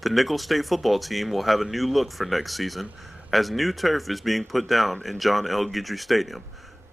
The Nicholls State football team will have a new look for next season, as new turf is being put down in John L. Guidry Stadium.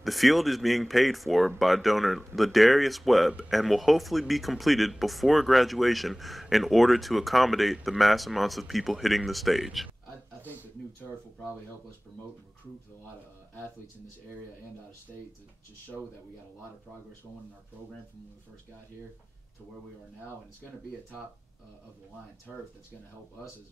The field is being paid for by donor Lardarius Webb and will hopefully be completed before graduation in order to accommodate the mass amounts of people hitting the stage. I, I think the new turf will probably help us promote and recruit a lot of uh, athletes in this area and out of state to, just show that we got a lot of progress going in our program from when we first got here to where we are now. And it's going to be a top uh, of the line turf that's going to help us as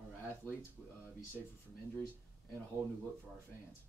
our athletes uh, be safer from injuries and a whole new look for our fans.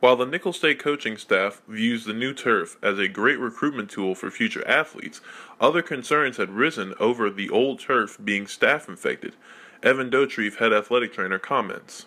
While the Nicholls State coaching staff views the new turf as a great recruitment tool for future athletes, other concerns had risen over the old turf being staph infected. Evan Dotrieve, head athletic trainer, comments.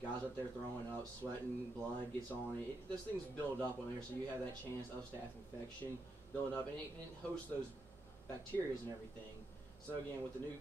Guys up there throwing up, sweating, blood gets on it. it those things build up on there, so you have that chance of staph infection building up, and it, and it hosts those bacteria and everything. So again, with the new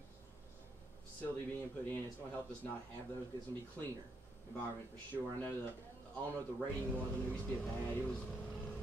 facility being put in, it's going to help us not have those. It's going to be cleaner environment for sure. I know the I don't know the rating was. I know it used to be bad. It was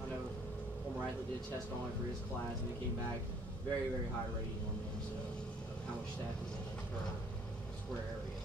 I know former athlete did a test on it for his class and it came back very very high rating on them. So how much staph is per square area.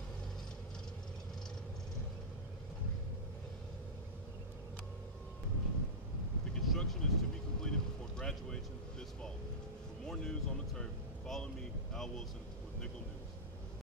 The construction is